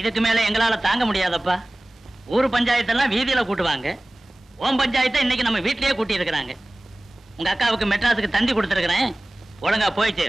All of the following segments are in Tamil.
இதுக்கு மேல எங்களால தாங்க முடியாதப்பா. ஊர் பஞ்சாயத்தெல்லாம் வீதியில கூட்டுவாங்க. ஓம் பஞ்சாயத்தை இன்னைக்கு நம்ம வீட்லயே கூட்டி இருக்கிறாங்க உங்க அக்காவுக்கு மெட்ராஸுக்கு தந்தி கொடுத்துருக்கிறேன். ஒழுங்கா போயிட்டு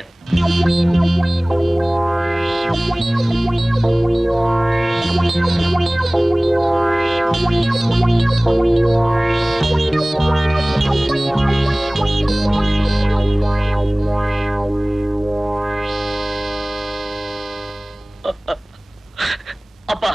அப்பா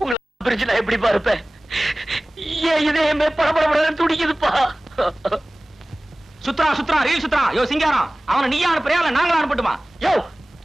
உங்களை பிரிச்சு நான் எப்படிப்பா இருப்பேன் ஏன் இதயமே படபடபடன்னு துடிக்குதுப்பா. சுத்ரா சுத்ரா ரீல் சுத்ரா. யோ சிங்காரம் அவனை நீயா அனுப்புறியா இல்ல நாங்களா அனுப்பட்டுமா? யோ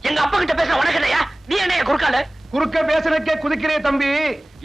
எங்க அப்பா கிட்ட பேச உனக்கு இல்லையா நீ என்ன குறுக்கால? குறுக்க பேசுறதுக்கே குதிக்கிறே தம்பி.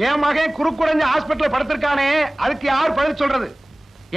என் மகன் குறுக்குடைஞ்ச ஹாஸ்பிடல்ல படுத்திருக்கானே. அதுக்கு யார் பதில் சொல்றது?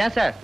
ஏன் சார்?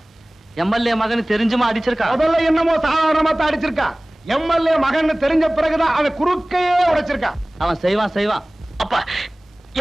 எம்எல்ஏ மகன் தெரிஞ்சுமா அடிச்சிருக்கா? முதல்ல என்னமோ சாதாரணமா தான் அடிச்சிருக்கான் எம்எல்ஏ மகன் தெரிஞ்ச பிறகுதான் அவன் குறுக்கையே உடைச்சிருக்கான் அவன் செய்வான் செய்வான். அப்பா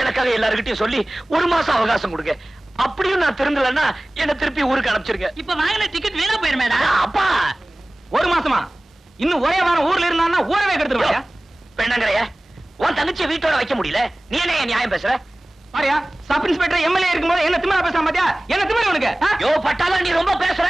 எனக்காக எல்லாருக்கிட்டையும் சொல்லி ஒரு மாசம் அவகாசம் கொடுங்க. அப்படியும் நான் திருந்தலன்னா என்ன திருப்பி ஊருக்கு அனுப்பிச்சிருங்க. இப்ப வாங்கின டிக்கெட் வீணா போயிருமேடா அப்பா! ஒரு மாசமா? இன்னும் ஒரே வாரம் ஊர்ல இருந்தான்னா ஊரவே கெடுத்துருவாயா பெண்ணங்கரைய உன் தங்கச்சியை வீட்டோட வைக்க முடியல. நீ என்ன என் நியாயம் பேசுற? பாரியா சப் இன்ஸ்பெக்டர் எம்எல்ஏ இருக்கும்போது என்ன திமிரா பேசாம பாத்தியா? என்ன திமிர உனக்கு? யோ பட்டாளம் நீ ரொம்ப பேசுற.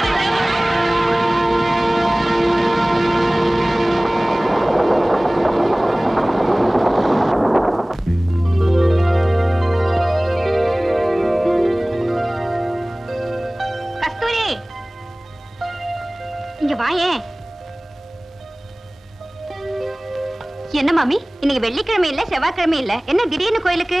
என்ன மாமி? இன்னைக்கு வெள்ளிக்கிழமை இல்ல செவ்வாய்க்கிழமை இல்ல. என்ன திடீர்னு கோயிலுக்கு?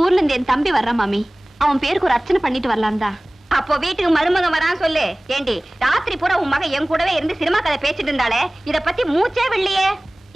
ஊர்ல இருந்து என் தம்பி வர்றான் மாமி. அவன் பேருக்கு ஒரு அர்ச்சனை பண்ணிட்டு வரலாம் தான். அப்போ வீட்டுக்கு மருமகன் வரான் சொல்லு. ஏண்டி ராத்திரி பூரா உன் மகன் என் கூடவே இருந்து சினிமா கதை பேசிட்டு இருந்தாலே இத பத்தி மூச்சே வெள்ளியே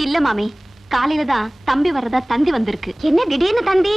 இல்ல மாமி காலையில தான் தம்பி வர்றதா தந்தி வந்திருக்கு. என்ன திடீர்னு தந்தி?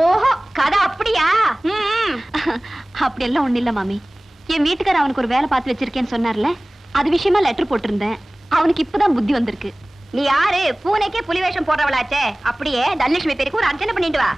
ஓஹோ கதை அப்படியா? அப்படி எல்லாம் ஒண்ணு இல்ல மாமி. என் வீட்டுக்கார அவனுக்கு ஒரு வேலை பார்த்து வச்சிருக்கேன்னு சொன்னார்ல. அது விஷயமா லெட்டர் போட்டிருந்தேன். அவனுக்கு இப்பதான் புத்தி வந்திருக்கு. நீ யாரு? பூனைக்கே புலி வேஷம் போடுறவளாச்சே. அப்படியே தனலட்சுமி பேருக்கு ஒரு அர்ச்சனை பண்ணிட்டு வா.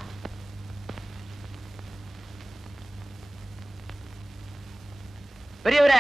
பெரியவர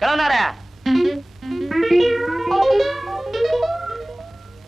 கிளம்புனாரே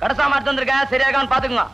கடைசா மாட்டு வந்திருக்கேன் சரியா இருக்கான்னு பாத்துக்குங்க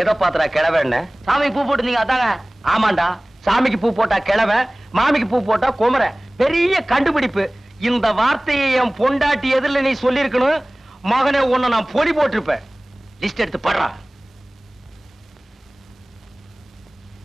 எதை பாத்துறா கிழவன்னு? சாமிக்கு பூ போட்டுருந்தீங்க அதாங்க. ஆமாண்டா. சாமிக்கு பூ போட்டா கிழவ மாமிக்கு பூ போட்டா குமர. பெரிய கண்டுபிடிப்பு. இந்த வார்த்தையை என் பொண்டாட்டி எதிரில நீ சொல்லியிருக்கணும். மகனே உன்னை நான் பொடி போட்டிருப்பேன். லிஸ்ட் எடுத்து படுறா.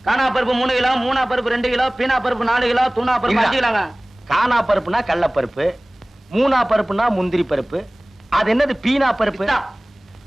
காணா பருப்பு மூணு கிலோ மூணா பருப்பு ரெண்டு கிலோ பீனா பருப்பு நாலு கிலோ தூணா பருப்பு அஞ்சு கிலோங்க. காணா பருப்புனா கடலப்பருப்பு மூணா பருப்புனா முந்திரி பருப்பு. அது என்னது பீனா பருப்பு?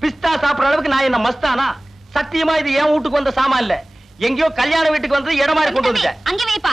பிஸ்தா சாப்பிடுற அளவுக்கு நான் என்ன மஸ்தானா? சத்தியமா இது என் வீட்டுக்கு வந்த சாமான் இல்ல. எங்கேயோ கல்யாண வீட்டுக்கு வந்து இடம் கொண்டு வந்துட்டேன். அங்க வைப்பா.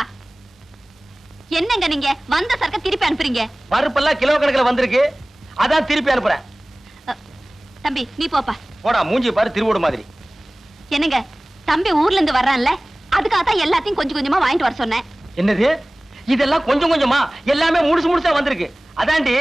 என்னங்க நீங்க? வந்த சரக்க திருப்பி அனுப்புறீங்க. பருப்பெல்லாம் கிலோ கணக்குல வந்திருக்கு. அதான் திருப்பி அனுப்புறேன். தம்பி நீ போப்பா. போடா மூஞ்சி பாரு திருவோடு மாதிரி. என்னங்க தம்பி ஊர்ல இருந்து வர்றான்ல அதுக்காக தான் எல்லாத்தையும் கொஞ்சம் கொஞ்சமா வாங்கிட்டு வர சொன்னேன். என்னது? இதெல்லாம் கொஞ்சம் கொஞ்சமா? எல்லாமே முழுசு முழுசா வந்திருக்கு. அதாண்டி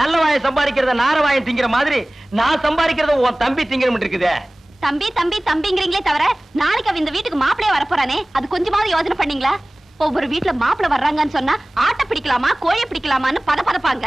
நல்ல வாயை சம்பாதிக்கிறத நார வாயை திங்கிற மாதிரி நான் சம்பாதிக்கிறத உன் தம்பி திங்கிற இருக்குதே. தம்பி தம்பி தம்பிங்கிறீங்களே தவிர நாளைக்கு அவன் இந்த வீட்டுக்கு மாப்பிளைய வரப்போறானே? அது கொஞ்சமாவது யோசனை பண்ணீங்களா? ஒவ்வொரு வீட்டுல மாப்பிளை வர்றாங்கன்னு சொன்னா ஆட்டை பிடிக்கலாமா கோழி பிடிக்கலாமான்னு பத பதப்பாங்க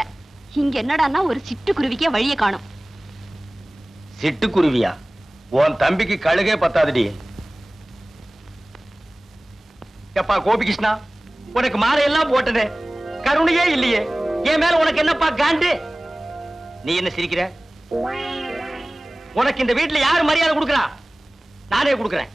இங்க என்னடான்னா ஒரு சிட்டுக்குருவிக்கே வழியை காணும். சிட்டுக்குருவியா? உன் தம்பிக்கு கழுகே பத்தாதுடி. எப்பா கோபிகிருஷ்ணா உனக்கு மாலையெல்லாம் போட்டது கருணையே இல்லையே. என் மேல உனக்கு என்னப்பா காண்டு? நீ என்ன சிரிக்கிற? உனக்கு இந்த வீட்டுல யாரு மரியாதை கொடுக்கறா? நானே கொடுக்கறேன்.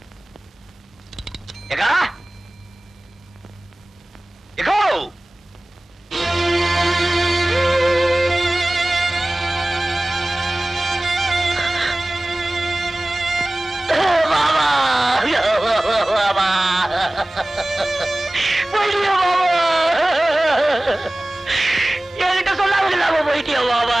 வெளிய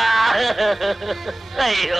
ஐயோ.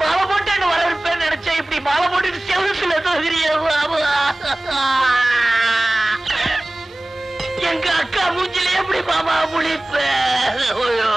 மாலை போட்டு என்ன நினைச்சேன் இப்படி மாலை போட்டு செவத்துல தோகிறிய மாமா எங்க அக்கா மூஞ்சில எப்படி பாபா முழிப்ப? ஐயோ.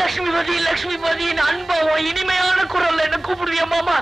லக்ஷ்மிபதி லக்ஷ்மிபதி அன்பா உன் இனிமையான குரல்ல என்ன கூப்பிடுவியா மாமா?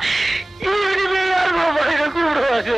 இனிமையான மாமா என்ன கூப்பிடுவாங்க?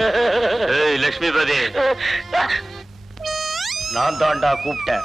லட்சுமிபதி நான் தாண்டா கூப்பிட்டேன்.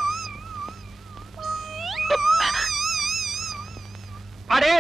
அடே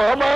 மாமா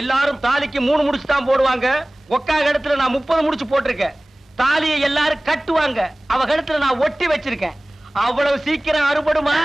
எல்லாரும் தாலிக்கு மூணு முடிச்சு தான் போடுவாங்க. ஒக்கா கழுத்துல நான் முப்பது முடிச்சு போட்டிருக்கேன். தாலியை எல்லாரும் கட்டுவாங்க. அவ கழுத்துல நான் ஒட்டி வச்சிருக்கேன். அவ்வளவு சீக்கிரம் அறுபடுமா?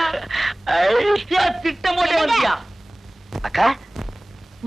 திட்டம் போட்டே வந்தியா? அக்கா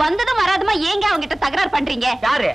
வந்ததும் வராதுமா? ஏங்க அவங்க கிட்ட தகராறு பண்றீங்க? யாரு?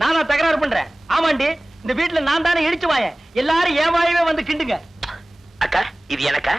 நானா தகராறு பண்றேன். ஆமாண்டி இந்த வீட்டுல நான் தானே இடிச்சு வாயேன். எல்லாரும் என் வாயவே வந்து கிண்டுங்க. அக்கா இது எனக்கா?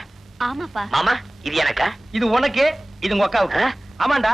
ஆமாப்பா. மாமா இது எனக்கா? இது உனக்கு இது உங்க அக்காவுக்கு? ஆமாண்டா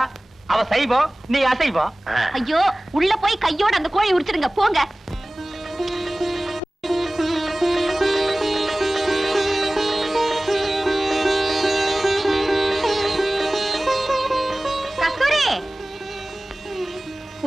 அவ சைவம் நீ அசைவம். ஐயோ உள்ள போய் கையோட அந்த கோழி உரிச்சிடுங்க. போங்க.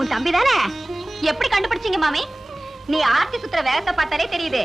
உன் தம்பி தானே? எப்படி கண்டுபிடிச்சீங்க மாமி? நீ ஆர்த்தி சுத்துற வேகத்தை பார்த்தாலே தெரியுது.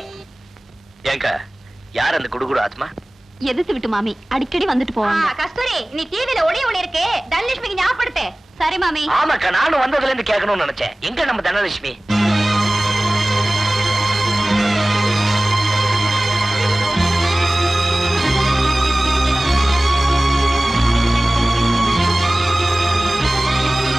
ஏங்கா யார் அந்த குடுகுடு ஆத்மா? எதிர்த்து விட்டு மாமி அடிக்கடி வந்துட்டு போவாங்க. கஸ்தூரி நீ டிவில ஒளி ஒளி இருக்கு தனலட்சுமிக்கு ஞாபகப்படுத்து. சரி மாமி. ஆமாக்கா நானும் வந்ததுல இருந்து கேட்கணும்னு நினைச்சேன். எங்க நம்ம தனலட்சுமி?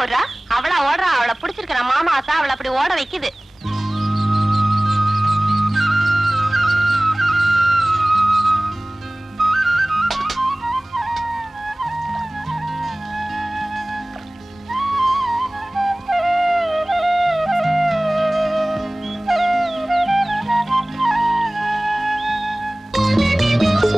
ஓடுறா? அவளா ஓடுறா? அவளை பிடிச்சிருக்கிற மாமா அவளை அப்படி ஓட வைக்குது.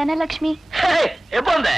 தனலட்சுமி எப்போ வந்த?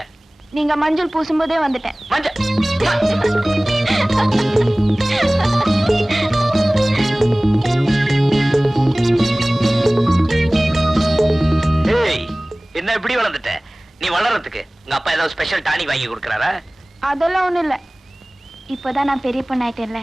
நீங்க மஞ்சள் பூசும்போதே வந்துட்டேன். என்ன இப்படி வளர்ந்துட்ட? நீ வளர்றதுக்கு உங்க அப்பா ஏதாவது ஸ்பெஷல் டானி வாங்கி கொடுக்கறாரா? அதெல்லாம் ஒண்ணும் இல்ல. இப்பதான் நான் பெரிய பொண்ணாயிட்டேன்ல.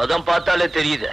அதான் பார்த்தாலே தெரியுது.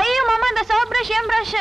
ஐயோ மாமா இந்த சோப் பிரஷ் ஏன் பிரஷ்.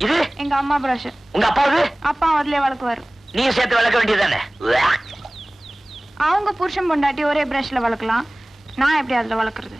இது? எங்க அம்மா பிரஷ் உங்க அப்பாவுது அப்பா அதுலயே வளர்க்குவாரு. நீயும் சேர்த்து வளர்க்க வேண்டியதுதானே? உவா. அவங்க புருஷன் பொண்டாட்டி ஒரே பிரஷ்ல வளர்க்கலாம். நான் எப்படி அதுல வளர்க்கறது?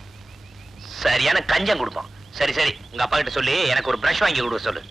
சரியான கஞ்சம் கொடுப்போம் சரி சரி. உங்க அப்பா கிட்ட சொல்லி எனக்கு ஒரு பிரஷ் வாங்கி கொடுக்க சொல்லு.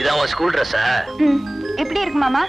இதான் உன் ஸ்கூல் ட்ரெஸ்ஸா ம், எப்படி இருக்கு மாமா?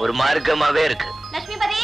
ஒரு மார்க்கமாவே இருக்கு. லட்சுமிபதி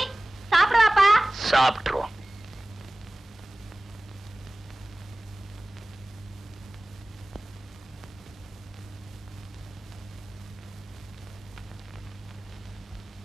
சாப்பிடுவாப்பா? சாப்பிட்டுருவோம்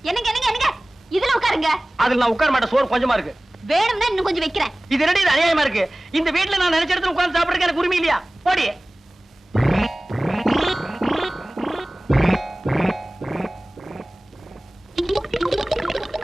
என்னங்க என்னங்க என்னங்க இதுல உட்காருங்க அதுல நான் உட்கார மாட்டேன் சோறு கொஞ்சமா இருக்கு. வேணும்னா இன்னும் கொஞ்சம் வைக்கிறேன். இது இது அநியாயமா இருக்கு? இந்த வீட்டுல நான் நினைச்ச இடத்துல உட்கார்ந்து சாப்பிடுறதுக்கு எனக்கு உரிமை இல்லையா? போடி.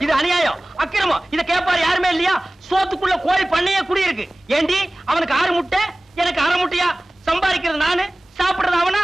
இது அநியாயம். அக்கிரமம். இத கேட்பாரு யாருமே இல்லையா? சோத்துக்குள்ள கோழி பண்ணையே குடி இருக்கு ஏண்டி? அவனுக்கு ஆறு முட்டை எனக்கு அரை முட்டையா? சம்பாதிக்கிறது நானு சாப்பிடுறது அவனா?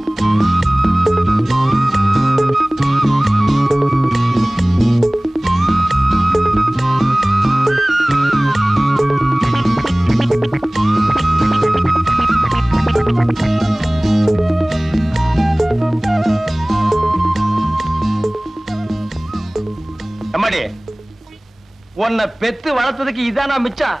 பெத்து வளர்த்ததுக்கு இதானா மிச்சம்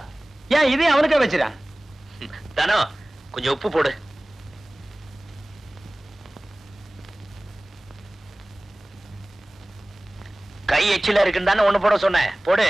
ஏன் இதையும் அவனுக்கே வச்சிடா தானோ கொஞ்சம் உப்பு போடு. கை எச்சில இருக்குன்னு தானே ஒண்ணு போட சொன்னேன். போடு.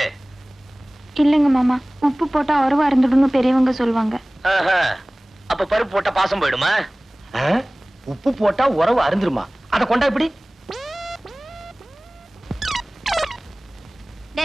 இல்லைங்க மாமா உப்பு போட்டா உறவா இருந்துடும்னு பெரியவங்க சொல்லுவாங்க. ஆஹா. அப்ப பருப்பு போட்டா பாசம் போயிடுமா? உப்பு போட்டா உறவு அருந்துருமா? அத கொண்டா இப்படி?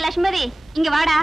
லட்சுமதி இங்க வாடா.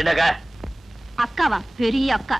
என்னக்கா? அக்காவா? பெரிய அக்கா.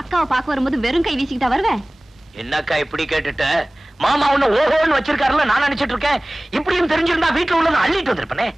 அக்காவை பார்க்க வரும்போது வெறும் கை வீசிக்கிட்டா வருவேன் என்னக்கா இப்படி கேட்டுட்ட? மாமா உன்ன ஓஹோன்னு வச்சிருக்காருல நான் நினைச்சிட்டு இருக்கேன். இப்படியும் தெரிஞ்சிருந்தா வீட்டுல உள்ளதை அள்ளிட்டு வந்திருப்பனே.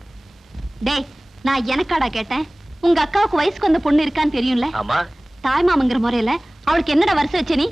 டேய் நான் எனக்காடா கேட்டேன்? உங்க அக்காவுக்கு வயசுக்கு வந்த பொண்ணு இருக்கான்னு தெரியும்ல? ஆமா. தாய் மாமங்கிற முறையில அவளுக்கு என்னடா வருஷம் வச்ச நீ?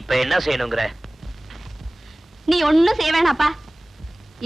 இப்ப என்ன செய்யணுங்கிற? நீ ஒண்ணும் செய்ய வேணாப்பா.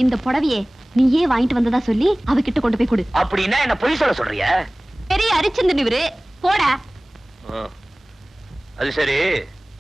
இந்த புடவையே நீயே வாங்கிட்டு வந்ததா சொல்லி அவகிட்ட கொண்டு போய் கொடு. அப்படின்னா என்ன பொய் சொல்ல சொல்றிய? பெரிய அரிச்சந்திரன் இவரு. போடா. அது சரி.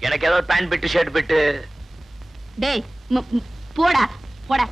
எனக்கு ஏதாவது பேண்ட் பிட்டு ஷர்ட் பிட்டு. டேய் போடா போடா.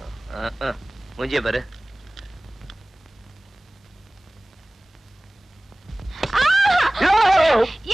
மூஞ்சிய பாரு.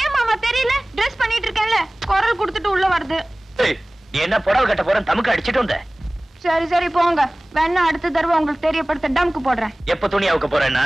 ஏன் மாமா தெரியல? ட்ரெஸ் பண்ணிட்டு இருக்கேன்ல. குரல் கொடுத்துட்டு உள்ள வருது. நீ என்ன புடவை கட்ட போறேன் தமுக்கு அடிச்சிட்டு வந்த? சரி சரி போங்க. வேணா அடுத்த தடவை உங்களுக்கு தெரியப்படுத்த டம்க்கு போடுறேன். எப்ப துணி அவுக்க போறேன்னா?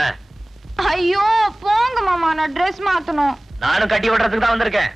ஐயோ போங்க மாமா நான் ட்ரெஸ் மாத்தணும். நானும் கட்டி விடுறதுக்கு தான் வந்திருக்கேன்.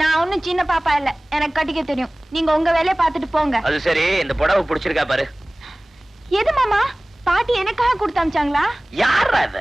நான் ஒண்ணும் சின்ன பாப்பா இல்ல. எனக்கு கட்டிக்க தெரியும். நீங்க உங்க வேலையை பார்த்துட்டு போங்க. அது சரி இந்த புடவை பிடிச்சிருக்கா பாரு. எது மாமா? பாட்டி எனக்காக கொடுத்து அமிச்சாங்களா? யாரா இவ?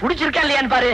பிடிச்சிருக்கா இல்லையான்னு பாரு.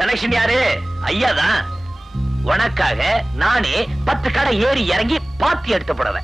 செலக்ஷன் யாரு? ஐயா தான் உனக்காக நானே பத்து கடை ஏறி இறங்கி பாத்தி எடுத்து புடவை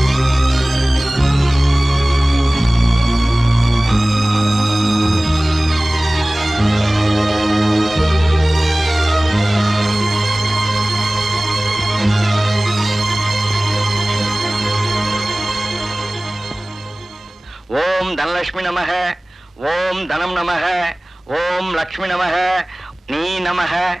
ஓம் தனலட்சுமி நமக. ஓம் தனம் நமக. ஓம் லக்ஷ்மி நமக. நீ நமக.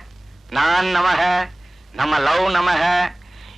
நான் நமக. நம்ம லவ் நமக.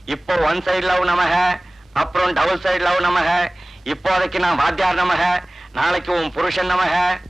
இப்போ ஒன் சைடு லவ் நமக. அப்புறம் டபுள் சைடு லவ் நமக. இப்போதைக்கு நான் வாத்தியார் நமக. நாளைக்கு உன் புருஷன் நமக.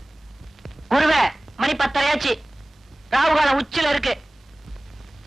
குருவே மணி பத்தரையாச்சு. ராகுகாலம் உச்சில இருக்கு.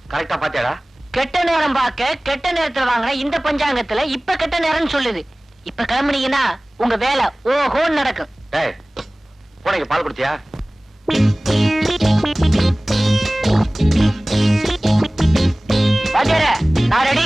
கரெக்டா பாத்தியாடா? கெட்ட நேரம் பார்க்க கெட்ட நேரத்துல வாங்கின இந்த பஞ்சாங்கத்துல இப்ப கெட்ட நேரம்னு சொல்லுது. இப்ப கிளம்புனீங்கன்னா உங்க வேலை ஓஹோன்னு நடக்கும். டேய் பூனைக்கு பால் கொடுத்தியா? வாத்தியாரே நான் ரெடி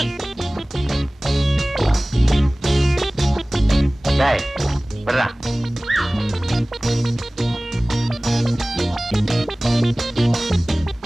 டேய் விடுறா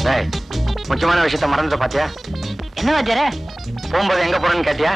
டேய் முக்கியமான விஷயத்த மறந்துட்ட பாத்தியா? என்ன வாத்தியாரே? போகும்போது எங்க போறேன்னு கேட்டியா?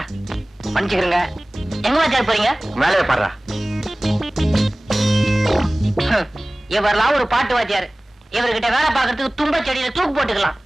மன்னிச்சுக்கிறேங்க எங்க வாத்தியார் போறீங்க? மேலே பாடுறா. இவரெல்லாம் ஒரு பாட்டு வாத்தியார் இவர்கிட்ட வேலை பார்க்கறதுக்கு தும்ப செடியில தூக்கு போட்டுக்கலாம்.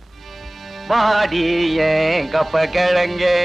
மாடி ஏன் கப்ப கிழங்கே?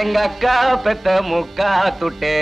எங்க அக்கா பெத்த முக்கா துட்டே.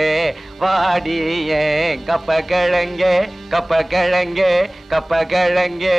வாடி ஏன் கப்ப கிழங்கே? கப்ப கிழங்கே கப்ப கிழங்கே.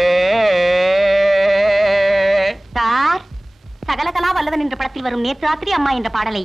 சார் சகலகலா வல்லவன் என்ற படத்தில் வரும் நேற்று ராத்திரி அம்மா என்ற பாடலை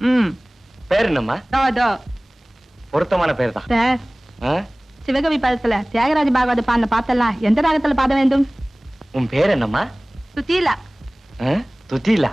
ம். பேர் என்னம்மா? தோ பொருத்தமான பேர் தான். சார் சிவகவி பதத்துல தியாகராஜ பாகவத பாடின பாத்தெல்லாம் எந்த ராகத்துல பாட வேண்டும்? உன் பேர் என்னம்மா? சுத்தீலா. ஆ? துத்திலா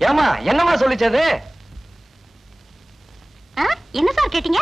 ஏமா என்னம்மா சொல்லிச்சது? என்ன சார் கேட்டீங்க?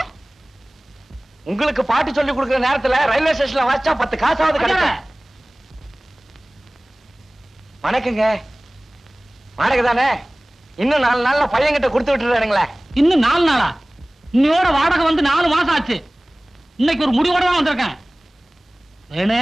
உங்களுக்கு பாட்டு சொல்லி கொடுக்குற நேரத்துல ரயில்வே ஸ்டேஷன்ல வாச்சா பத்து காசாவது கிடைக்கும். வணக்கங்க. வாடகை தானே? இன்னும் நாலு நாள்ல பையன்கிட்ட கொடுத்து விட்டுறானுங்களே. இன்னும் நாலு நாளா? இன்னையோட வாடகை வந்து நாலு மாசம் ஆச்சு. இன்னைக்கு ஒரு முடிவோட தான் வந்திருக்கேன். வேணு?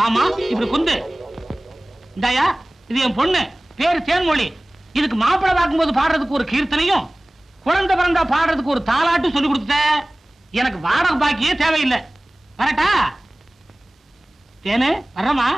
மாமா இப்படி குந்து. இந்தாயா இது என் பொண்ணு. பேரு தேன்மொழி. இதுக்கு மாப்பிள்ளை பார்க்கும்போது பாடுறதுக்கு ஒரு கீர்த்தனையும் குழந்தை பிறந்தா பாடுறதுக்கு ஒரு தாலாட்டும் சொல்லி கொடுத்துட்ட. எனக்கு வாடகை பாக்கியே தேவையில்லை. வரட்டா? தேனு வர்றமா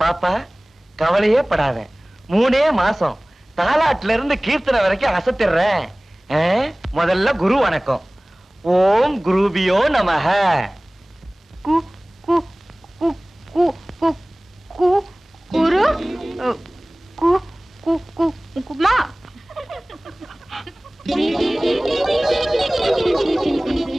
பாப்பா கவலையே படாத. மூணே மாசம். தாலாட்டுல இருந்து கீர்த்தனை வரைக்கும் அசத்திடுறேன். முதல்ல குரு வணக்கம். ஓம் குருபியோ நமஹ. கு கு கு கு கு கு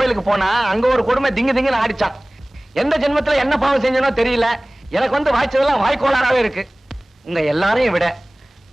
கோயிலுக்கு போனா அங்க ஒரு கொடுமை திங்கு திங்குன்னு ஆடிச்சான் எந்த ஜென்மத்துல என்ன பாவம் செஞ்சனோ தெரியல. எனக்கு வந்து வாய்ச்சதெல்லாம் வாய்க்கோளாராவே இருக்கு. உங்க எல்லாரையும் விட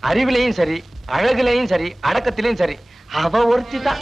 அறிவிலையும் சரி அழகுலையும் சரி அடக்கத்திலையும் சரி அவ ஒருத்தி தான்